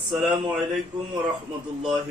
আসসালামু আলাইকুম রহমতুল্লাহ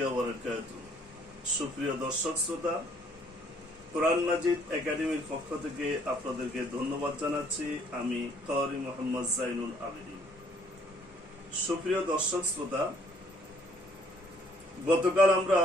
সুপ্রিয় দর্শক শ্রোতা, কোরআন মাজিদ একাডেমির পক্ষ থেকে আপনাদেরকে ধন্যবাদ জানাচ্ছি। আমি মোহাম্মদ জাইনুল আবেদিন। সুপ্রিয় দর্শক শ্রোতা, গতকাল আমরা,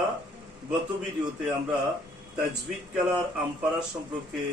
গত ভিডিওতে আমরা তাজবিদ সম্পর্কে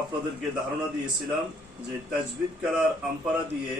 আপনাদেরকে ধারণা দিয়েছিলাম যে তাজবিদ কালার আমপারা দিয়ে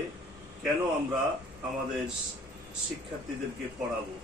কেন আমরা আমাদের শিক্ষার্থীদেরকে পড়াবো?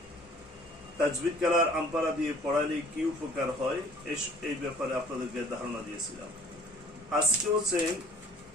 তাজবিদ কালার আমপারা দিয়ে পড়ালে কি উপকার হয়? এই ব্যাপারে আপনাদেরকে ধারণা দিয়েছিলাম। আজকে হচ্ছে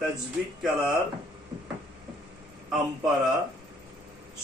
তাজবিদ কালার আমপারা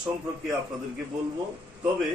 সম্পর্কে আপনাদেরকে বলব। তবে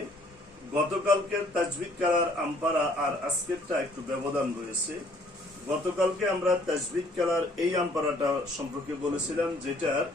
গতকালকের তাজবিদ কালার আমপারা আর আজকেরটা একটু ব্যবধান রয়েছে। গতকালকে আমরা তাজবিদ কালার এই আমপারাটা সম্পর্কে বলেছিলাম, যেটার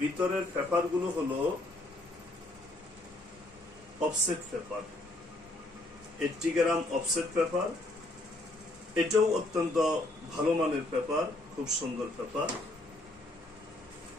ভিতরের পেপারগুলো হলো offset paper eighty gram offset paper এটাও অত্যন্ত ভালো মানের পেপার খুব সুন্দর পেপার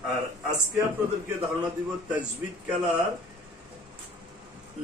আর আজকে আপনাদেরকে ধারণা দিব তাজবিদ কালার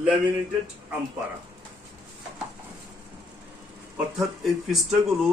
ল্যামিনেটেড আমপারা অর্থাৎ এই পৃষ্ঠাগুলো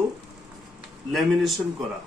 ল্যামিনেশন করা,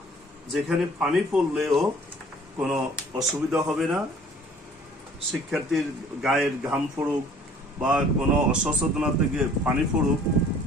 যেখানে পানি পড়লেও কোনো অসুবিধা হবে না। শিক্ষার্থীর গায়ের ঘাম পড়ুক বা কোনো অসচেতনা থেকে পানি পড়ুক,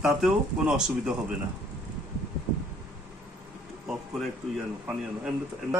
তাতেও কোনো অসুবিধা হবে না। অফ করে একটু ইয়ানো পানি আনো। এমনি-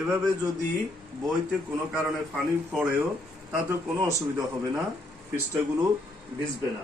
এভাবে যদি বইতে কোনো কারণে পানি পড়েও, তাতেও কোনো অসুবিধা হবে না, পৃষ্ঠাগুলো ভিজবে না।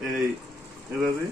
এই এভাবে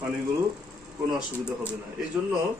পানিগুলো কোনো অসুবিধা হবে না। এই জন্য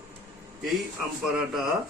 এই আমপারাটা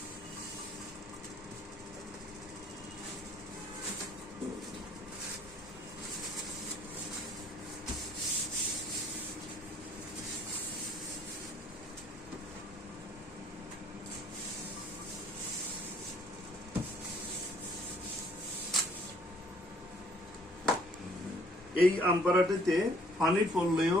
এই আমপারাটিতে পানি পড়লেও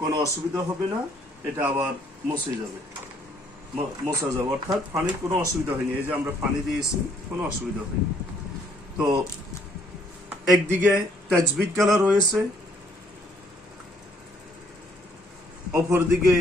কোনো অসুবিধা হবে না, এটা আবার মুছে যাবে। মশা যাবে, অর্থাৎ পানির কোনো অসুবিধা হয়নি। এই যে আমরা পানি দিয়েছি, কোনো অসুবিধা হয়নি। তো একদিকে তাজবিদ কালার রয়েছে, অপরদিকে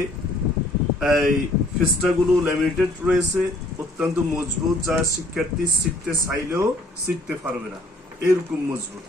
এই ফিস্টাগুলো ল্যামিনেটেড রয়েছে, অত্যন্ত মজবুত, যা শিক্ষার্থী শিখতে চাইলেও শিখতে পারবে না। এরকম মজবুত।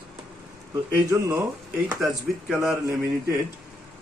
তো এই জন্য এই তাজবিদ কালার লেমিনেটেড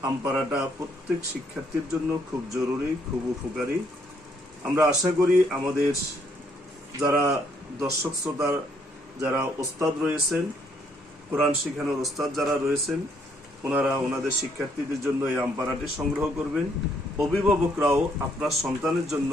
আমপারাটা প্রত্যেক শিক্ষার্থীর জন্য খুব জরুরি, খুব উপকারী। আমরা আশা করি আমাদের যারা দর্শক শ্রোতার যারা ওস্তাদ রয়েছেন, কোরআন শিখানোর ওস্তাদ যারা রয়েছেন, ওনারা ওনাদের শিক্ষার্থীদের জন্য এই আমপারাটি সংগ্রহ করবেন। অভিভাবকরাও আপনার সন্তানের জন্য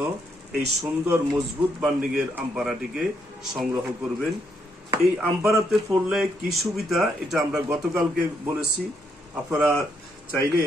এই সুন্দর, মজবুত বান্ডিংয়ের আমপারাটিকে সংগ্রহ করবেন। এই আমপারাতে পড়লে কি সুবিধা? এটা আমরা গতকালকে বলেছি। আপনারা চাইলে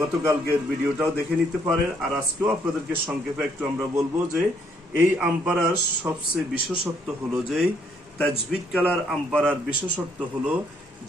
গতকালকের ভিডিওটাও দেখে নিতে পারেন। আর আজকেও আপনাদেরকে সংক্ষেপে একটু আমরা বলব যে, এই আমপারার সবচেয়ে বিশেষত্ব হলো যে, তাজবিদ কালার আমপারার বিশেষত্ব হলো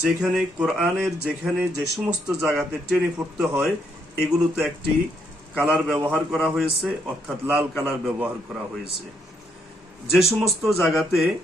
যেখানে কোরআনের যেখানে যে সমস্ত জায়গাতে টেনে পড়তে হয়, এগুলোতে একটি কালার ব্যবহার করা হয়েছে, অর্থাৎ লাল কালার ব্যবহার করা হয়েছে। যে সমস্ত জায়গাতে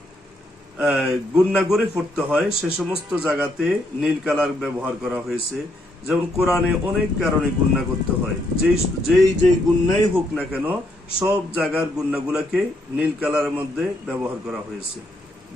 করে পড়তে হয়, সে সমস্ত জায়গাতে নীল কালার ব্যবহার করা হয়েছে। যেমন কোরআনে অনেক কারণে গুন্না করতে হয়। যেই যেই যেই গুন্নাই হোক না কেন, সব জায়গার গুন্নাগুলাকে নীল কালারের মধ্যে ব্যবহার করা হয়েছে।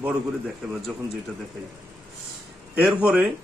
বড় করে দেখাবে যখন যেটা দেখাই। এরপরে,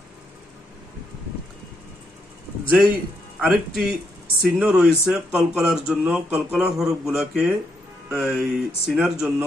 যেই আরেকটি চিহ্ন রয়েছে কলকলার জন্য, কলকলার হরফগুলাকে চিনার জন্য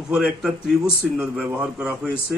উপরে একটা ত্রিভুজ চিহ্ন ব্যবহার করা হয়েছে।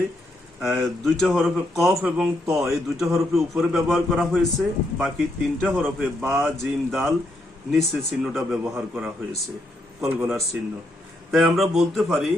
দুইটা হরফে কফ এবং ত, এই দুইটা হরফে উপরে ব্যবহার করা হয়েছে। বাকি তিনটা হরফে বা জিম দাল নিচে চিহ্নটা ব্যবহার করা হয়েছে কলকলার চিহ্ন। তাই আমরা বলতে পারি,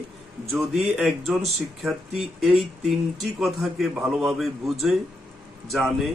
যদি একজন শিক্ষার্থী এই তিনটি কথাকে ভালোভাবে বুঝে, জানে,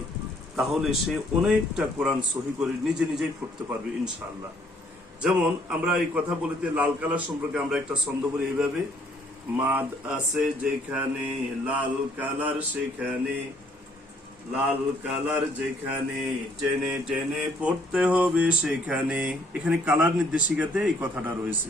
তাহলে সে অনেকটা কোরআন সহি করে নিজে নিজেই পড়তে পারবে, ইনশাআল্লাহ। যেমন আমরা এই কথা বলিতে লাল কালার সম্পর্কে আমরা একটা ছন্দ বলি এইভাবে। মাদ আছে যেখানে, লাল কালার সেখানে, লাল কালার যেখানে, টেনে টেনে পড়তে হবে সেখানে। এখানে কালার নির্দেশিকাতে এই কথাটা রয়েছে।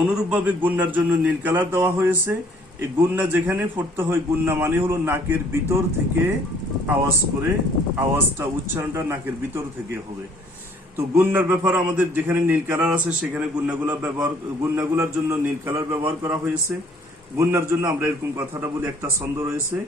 অনুরূপভাবে গুন্নার জন্য নীল কালার দেওয়া হয়েছে। এই গুন্না যেখানে পড়তে হয়, গুন্না মানে হলো নাকের ভিতর থেকে আওয়াজ করে, আওয়াজটা, উচ্চারণটা নাকের ভিতর থেকে হবে। তো গুন্নার ব্যাপার আমাদের যেখানে নীল কালার আছে, সেখানে গুন্নাগুলা ব্যবহার, গুন্নাগুলার জন্য নীল কালার ব্যবহার করা হয়েছে। গুন্নার জন্য আমরা এরকম কথাটা বলি, একটা ছন্দ রয়েছে।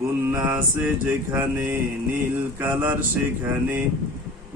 গুন্না আছে যেখানে নীল কালার, সেখানে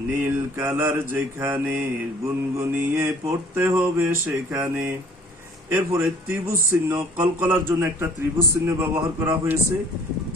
নীল কালার যেখানে গুনগুনিয়ে পড়তে হবে সেখানে। এরপরে ত্রিভুজ চিহ্ন, কলকলার জন্য একটা ত্রিভুজ চিহ্ন ব্যবহার করা হয়েছে।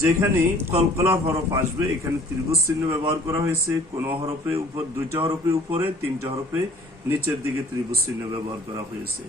যেখানে কলকলা হরফ আসবে, এখানে ত্রিভুজ চিহ্ন ব্যবহার করা হয়েছে। কোন হরফে উপর দুইটা হরফে উপরে, তিনটা হরফে নিচের দিকে ত্রিভুজ চিহ্ন ব্যবহার করা হয়েছে।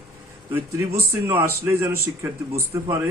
তো এই ত্রিভুজ চিহ্ন আসলেই যেন শিক্ষার্থী বুঝতে পারে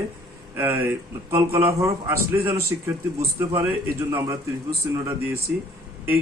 কলকলা হরফ আসলেই যেন শিক্ষার্থী বুঝতে পারে এই জন্য আমরা ত্রিভুজ চিহ্নটা দিয়েছি। এই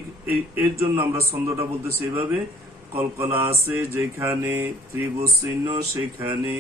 এর জন্য আমরা ছন্দটা বলতেছি এইভাবে কলকলা আছে যেখানে ত্রিভুজ চিহ্ন সেখানে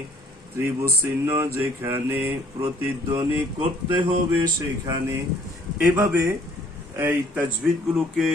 ত্রিভুজ চিহ্ন যেখানে প্রতিধ্বনি করতে হবে, সেখানে এভাবে এই তাজভিদ গুলোকে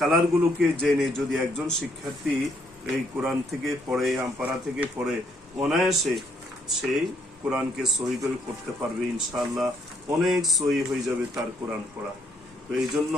কালার গুলোকে জেনে যদি একজন শিক্ষার্থী এই কোরআন থেকে পড়ে আমপারা থেকে পড়ে, অনায়াসে সেই কোরআনকে সহি করে করতে পারবে, ইনশাআল্লাহ অনেক সহি হয়ে যাবে তার কোরআন পড়া। তো এই জন্য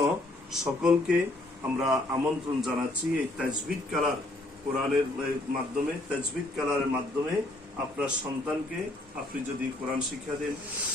সকলকে আমরা আমন্ত্রণ জানাচ্ছি এই তাজবিদ কালার কোরআনের মাধ্যমে, তাজবিদ কালারের মাধ্যমে আপনার সন্তানকে আপনি যদি কোরআন শিক্ষা দেন,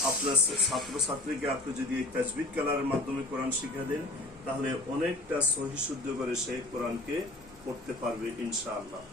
আপনার ছাত্রছাত্রীকে আপনি যদি এই তাজবিদ কালারের মাধ্যমে কোরআন শিক্ষা দেন, তাহলে অনেকটা সহিশুদ্ধ করে সে কোরআনকে পড়তে পারবে ইনশাআল্লাহ।